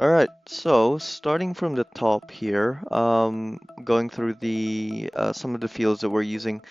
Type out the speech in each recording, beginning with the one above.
Alright, so starting from the top here, um, going through the uh, some of the fields that we're using.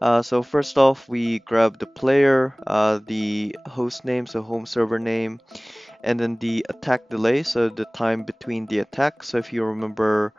Uh, so first off, we grab the player, uh, the host name, so home server name, and then the attack delay, so the time between the attacks. So if you remember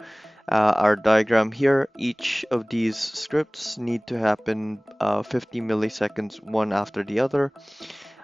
uh, our diagram here, each of these scripts need to happen uh, 50 milliseconds one after the other.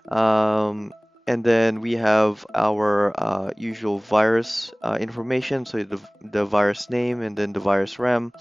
Um, and then we have our uh, usual virus uh, information, so the, the virus name and then the virus RAM,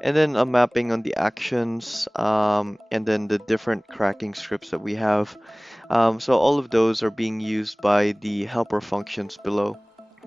and then a mapping on the actions, um, and then the different cracking scripts that we have. Um, so all of those are being used by the helper functions below.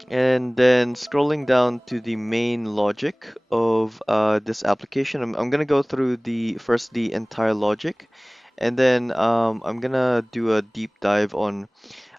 And then scrolling down to the main logic of uh, this application, I'm, I'm going to go through the first the entire logic and then um, I'm gonna do a deep dive on,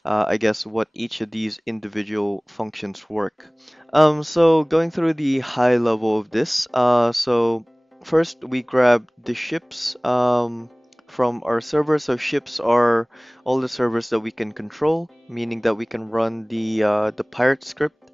uh, I guess, what each of these individual functions work. Um, so going through the high level of this, uh, so first we grab the ships um, from our server. So ships are all the servers that we can control, meaning that we can run the uh, the pirate script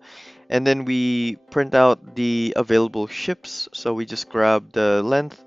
and then we print out the available ships so we just grab the length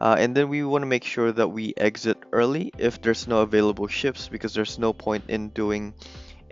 uh, and then we want to make sure that we exit early if there's no available ships because there's no point in doing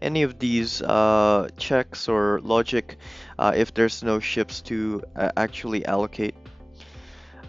any of these uh, checks or logic uh, if there's no ships to uh, actually allocate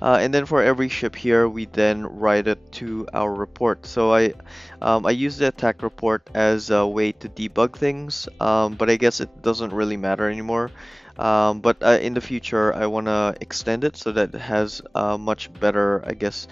uh, and then for every ship here, we then write it to our report. So I, um, I use the attack report as a way to debug things, um, but I guess it doesn't really matter anymore. Um, but uh, in the future, I want to extend it so that it has a much better, I guess,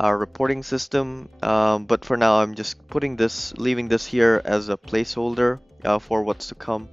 uh, reporting system. Um, but for now, I'm just putting this, leaving this here as a placeholder uh, for what's to come.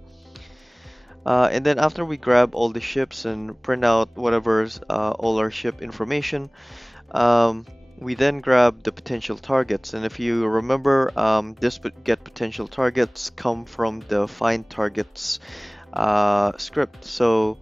Uh, and then after we grab all the ships and print out whatever's uh, all our ship information, um, we then grab the potential targets. And if you remember, um, this would get potential targets come from the find targets uh, script. So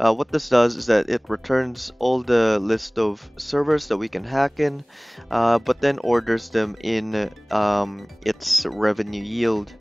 uh, what this does is that it returns all the list of servers that we can hack in, uh, but then orders them in um, its revenue yield.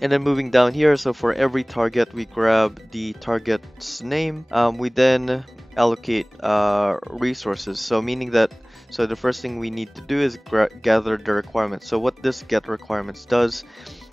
And then moving down here, so for every target, we grab the target's name. Um, we then allocate uh, resources. So meaning that, so the first thing we need to do is gather the requirements. So what this get requirements does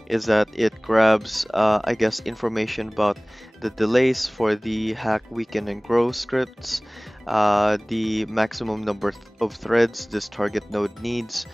is that it grabs, uh, I guess, information about the delays for the hack weaken and grow scripts, uh, the maximum number of threads this target node needs,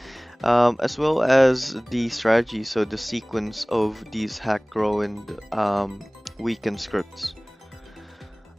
um, as well as the strategy, so the sequence of these hack, grow, and um, weaken scripts.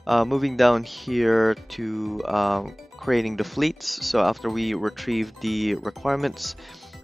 Uh, moving down here to um, creating the fleets. So after we retrieve the requirements,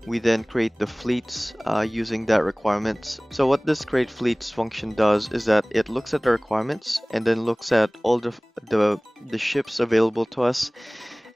we then create the fleets uh, using that requirements. So what this create fleets function does is that it looks at the requirements and then looks at all the, the, the ships available to us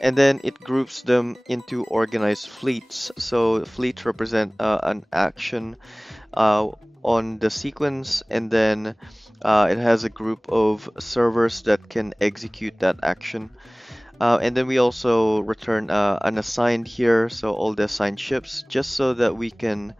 and then it groups them into organized fleets. So fleets represent uh, an action uh, on the sequence, and then uh, it has a group of servers that can execute that action. Uh, and then we also return uh, an assigned here, so all the assigned ships, just so that we can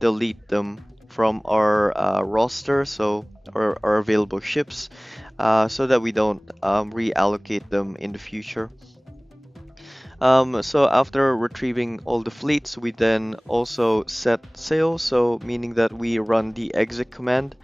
delete them from our uh, roster, so our, our available ships, so that we don't um, reallocate them in the future. Um, so after retrieving all the fleets, we then also set sail, so meaning that we run the exec command.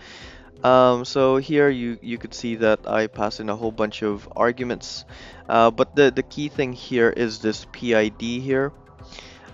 Um, so here you, you could see that I pass in a whole bunch of arguments, uh, but the, the key thing here is this PID here.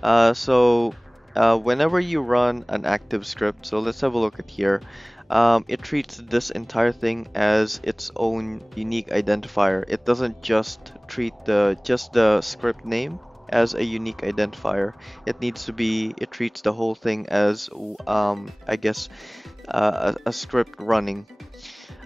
Uh, so uh, whenever you run an active script, so let's have a look at here um, it treats this entire thing as its own unique identifier. It doesn't just treat the just the script name as a unique identifier. It needs to be, it treats the whole thing as, um, I guess, uh, a, a, script running.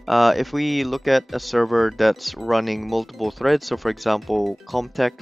Uh, if we look at a server that's running multiple threads, so for example, comptek,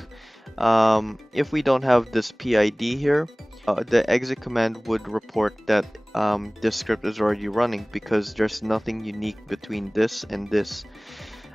um, if we don't have this PID here, uh, the exec command would report that um, this script is already running because there's nothing unique between this and this.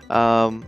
Um,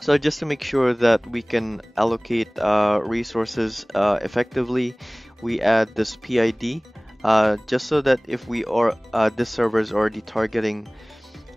so just to make sure that we can allocate uh, resources uh, effectively, we add this PID uh, just so that if we are uh, this server is already targeting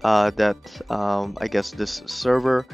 uh, that um, I guess this server,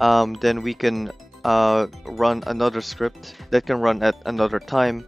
um, then we can uh, run another script that can run at another time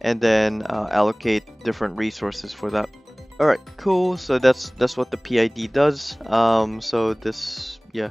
and then uh, allocate different resources for that. Alright, cool. So that's that's what the PID does. Um, so this, yeah.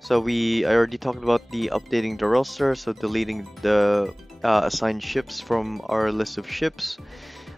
So we I already talked about the updating the roster, so deleting the uh, assigned ships from our list of ships.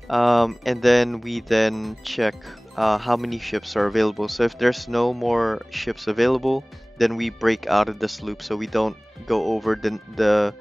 Um, and then we then check uh, how many ships are available. So if there's no more ships available, then we break out of this loop so we don't go over the, the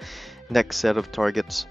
next set of targets.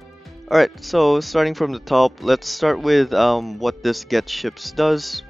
Alright, so starting from the top, let's start with um, what this get ships does.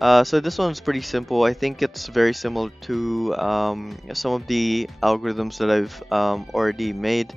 Uh, so this one's pretty simple. I think it's very similar to um, some of the algorithms that I've um, already made.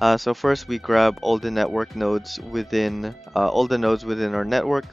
Uh, so first we grab all the network nodes within uh, all the nodes within our network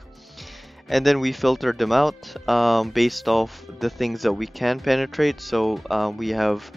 and then we filter them out um, based off the things that we can penetrate. So um, we have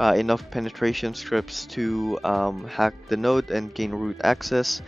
uh, enough penetration scripts to um, hack the node and gain root access.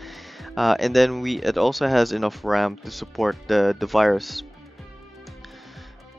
Uh, and then we it also has enough RAM to support the, the virus.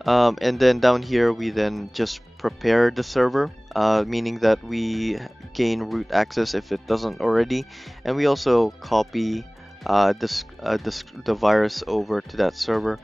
Um, and then down here we then just prepare the server uh, meaning that we gain root access if it doesn't already. And we also copy uh, this, uh, this, the virus over to that server.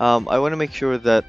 Um, I want to make sure that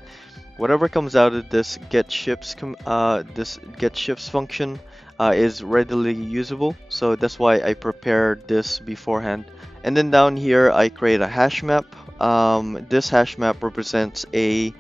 whatever comes out of this get ships uh, this get ships function uh, is readily usable. So that's why I prepared this beforehand. And then down here I create a hash map. Um, this hash map represents a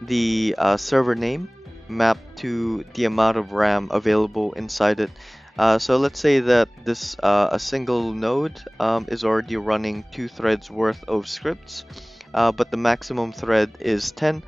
the uh, server name mapped to the amount of RAM available inside it. Uh, so let's say that this uh, a single node um, is already running two threads worth of scripts, uh, but the maximum thread is 10.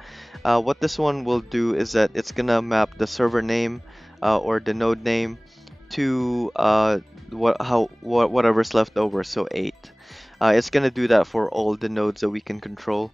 Uh, what this one will do is that it's gonna map the server name uh, or the node name to uh, what how what whatever's left over, so 8. it's gonna do that for all the nodes that we can control.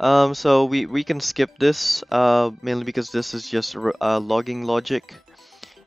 Um, so we, we can skip this uh, mainly because this is just uh, logging logic.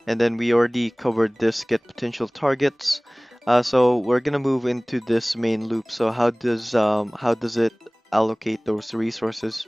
And then we already covered this get potential targets. Uh, so we're gonna move into this main loop. So how does um, how does it allocate those resources?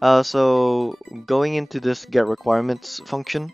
Uh, so going into this get requirements function.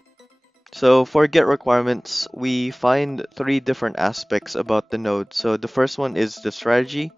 So for get requirements we find three different aspects about the node. So the first one is the strategy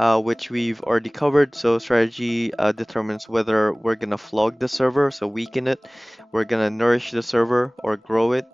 uh, which we've already covered. So strategy uh, determines whether we're gonna flog the server, so weaken it, we're gonna nourish the server or grow it,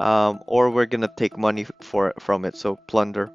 um, or we're gonna take money for from it, so plunder.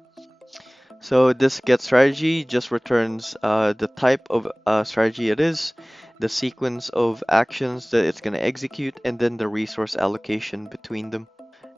So this get strategy just returns uh, the type of uh, strategy it is, the sequence of actions that it's gonna execute, and then the resource allocation between them.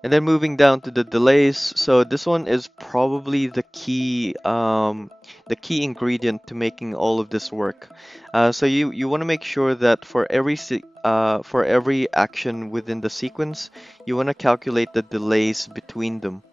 And then moving down to the delays, so this one is probably the key um, the key ingredient to making all of this work. Uh, so you, you want to make sure that for every uh, for every action within the sequence, you want to calculate the delays between them.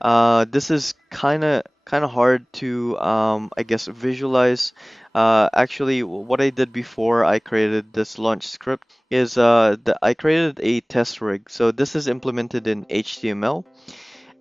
Uh, this is kind of kind of hard to um, I guess visualize uh, actually what I did before I created this launch script is uh, that I created a test rig so this is implemented in HTML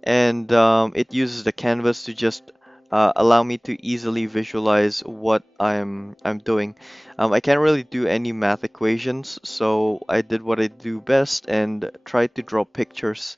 and um, it uses the canvas to just uh, allow me to easily visualize what I'm I'm doing. Um, I can't really do any math equations, so I did what I do best and tried to draw pictures.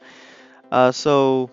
Uh, so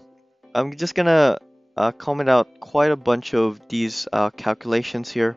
I'm just gonna uh, comment out quite a bunch of these uh, calculations here.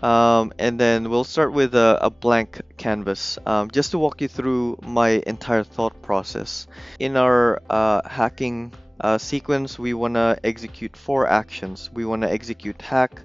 Um, and then we'll start with a, a blank canvas um, just to walk you through my entire thought process. In our uh, hacking uh, sequence, we want to execute four actions. We want to execute hack,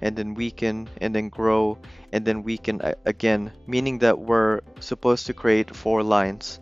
and then weaken, and then grow, and then weaken again, meaning that we're supposed to create four lines.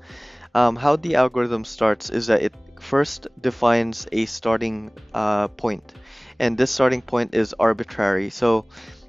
Um, how the algorithm starts is that it first defines a starting uh, point, and this starting point is arbitrary. So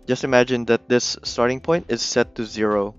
just imagine that this starting point is set to zero.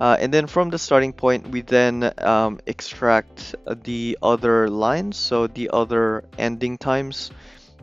Uh, and then from the starting point, we then um, extract the other lines, so the other ending times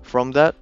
from that.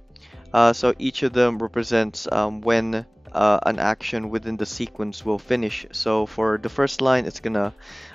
Uh, so each of them represents um, when uh, an action within the sequence will finish. So for the first line, it's gonna,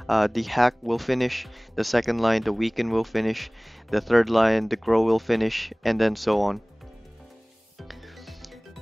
uh, the hack will finish. The second line, the weaken will finish. The third line, the grow will finish, and then so on.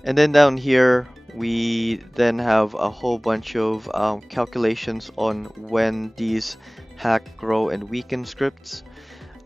And then down here, we then have a whole bunch of um, calculations on when these hack, grow, and weaken scripts.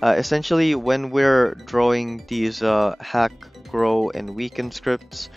Uh, essentially, when we're drawing these uh, hack, grow, and weaken scripts,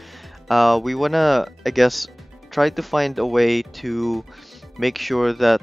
uh, we want to, I guess, try to find a way to make sure that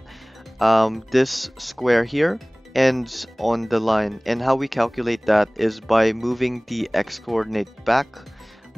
um, this square here ends on the line. And how we calculate that is by moving the x coordinate back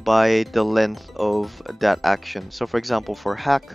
by the length of that action. So for example, for hack,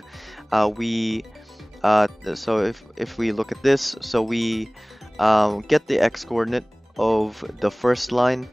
uh, we uh, so if if we look at this, so we um, get the x coordinate of the first line,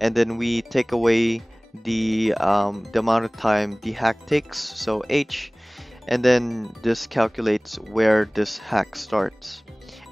and then we take away the um, the amount of time the hack takes, so h, and then this calculates where this hack starts,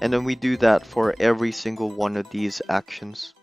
and then we do that for every single one of these actions.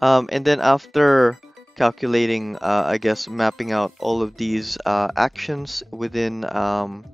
Um, and then after calculating, uh, I guess, mapping out all of these uh, actions within um,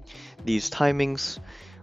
these timings.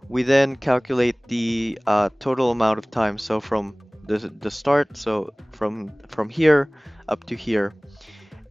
We then calculate the uh, total amount of time. So from the, the start, so from from here up to here.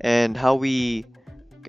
And how we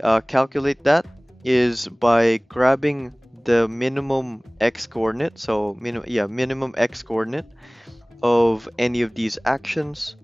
uh, calculate that is by grabbing the minimum x coordinate, so minimum yeah minimum x coordinate of any of these actions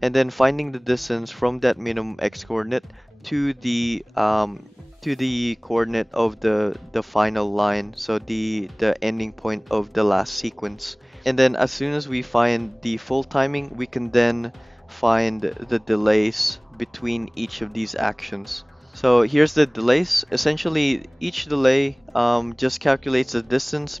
and then finding the distance from that minimum x coordinate to the um, to the coordinate of the the final line so the the ending point of the last sequence. And then as soon as we find the full timing we can then find the delays between each of these actions so here's the delays. Essentially each delay um, just calculates the distance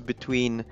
between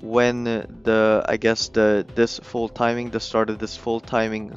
when the I guess the this full timing the start of this full timing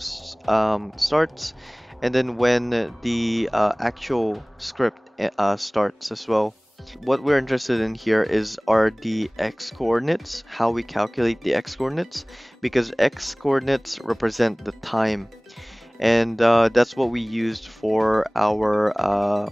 um, starts and then when the uh, actual script eh, uh, starts as well. What we're interested in here is are the x coordinates how we calculate the x coordinates because x coordinates represent the time and uh, that's what we used for our uh,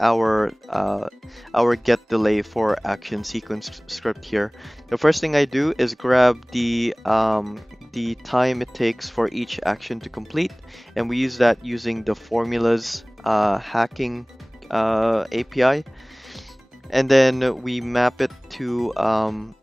our uh, our get delay for action sequence script here. The first thing I do is grab the um, the time it takes for each action to complete, and we use that using the formulas uh, hacking uh, API, and then we map it to um,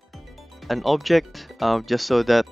an object uh, just so that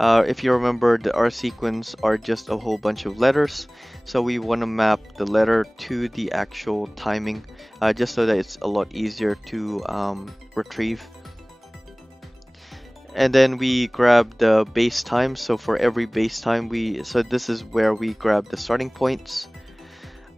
uh, if you remember, the R sequence are just a whole bunch of letters. So we want to map the letter to the actual timing uh, just so that it's a lot easier to um, retrieve. And then we grab the base time. So for every base time, we so this is where we grab the starting points.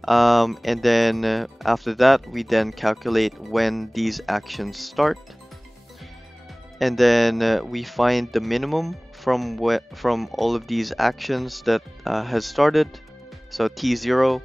Um, and then uh, after that, we then calculate when these actions start. And then uh, we find the minimum from from all of these actions that uh, has started so t0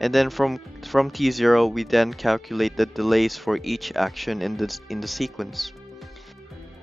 and then from from t0 we then calculate the delays for each action in this in the sequence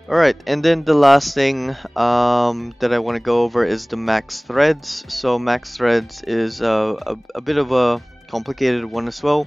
Alright, and then the last thing um, that I want to go over is the max threads. So max threads is a, a bit of a complicated one as well.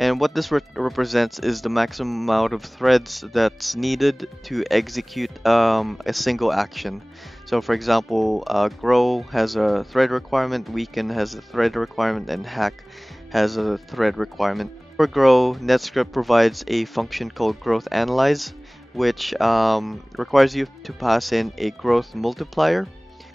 And what this re represents is the maximum amount of threads that's needed to execute um, a single action. So for example, uh, grow has a thread requirement, weaken has a thread requirement, and hack has a thread requirement. For grow, NetScript provides a function called growth analyze, which um, requires you to pass in a growth multiplier.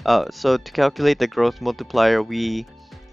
Uh, so to calculate the growth multiplier, we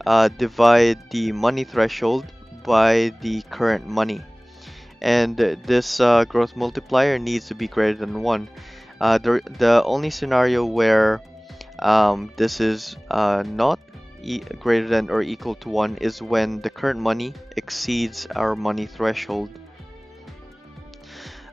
uh, divide the money threshold by the current money. And this uh, growth multiplier needs to be greater than 1. Uh, the, the only scenario where um, this is uh, not e greater than or equal to 1 is when the current money exceeds our money threshold.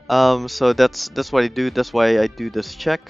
Um, so that's that's what I do. That's why I do this check.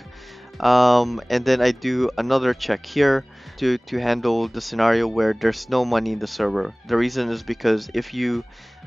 Um, and then I do another check here to, to handle the scenario where there's no money in the server. The reason is because if you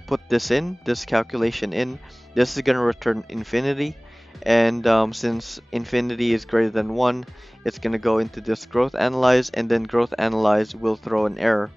put this in, this calculation in, this is going to return infinity. And um, since infinity is greater than 1 it's going to go into this growth analyze and then growth analyze will throw an error.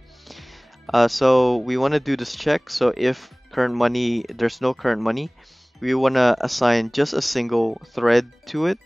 Uh, so we want to do this check. So if current money there's no current money we want to assign just a single thread to it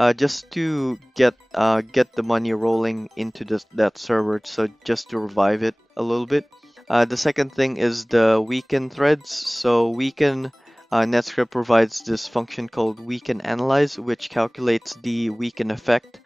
uh, just to get uh, get the money rolling into that server so just to revive it a little bit Uh, the second thing is the weaken threads. So weaken uh, Netscript provides this function called weaken analyze, which calculates the weaken effect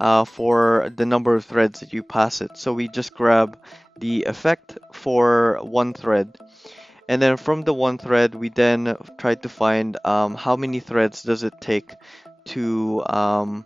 uh, for the number of threads that you pass it. So we just grab the effect for one thread. And then from the one thread, we then try to find um, how many threads does it take to um,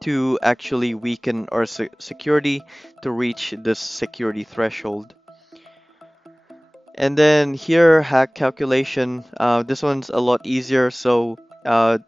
to actually weaken our se security to reach this security threshold. And then here, hack calculation. Uh, this one's a lot easier. So uh,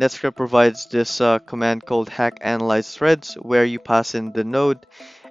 Netscript provides this uh, command called hack analyze threads where you pass in the node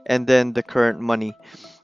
and then the current money.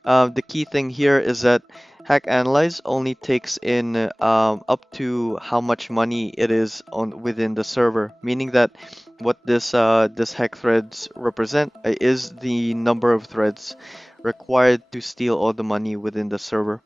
Uh, the key thing here is that hack analyze only takes in um, up to how much money it is on within the server, meaning that what this uh, this hack threads represent uh, is the number of threads required to steal all the money within the server.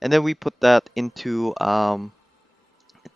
And then we put that into um,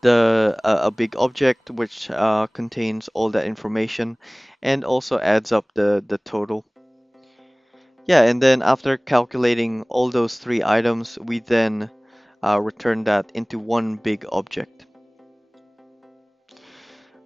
the uh, a big object which uh, contains all that information and also adds up the the total yeah and then after calculating all those three items we then uh, return that into one big object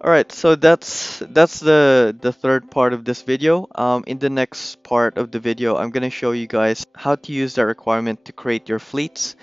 Alright, so that's that's the the third part of this video. Um, in the next part of the video, I'm gonna show you guys how to use that requirement to create your fleets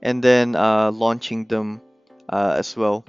and then uh, launching them uh, as well.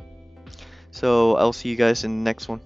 So I'll see you guys in the next one.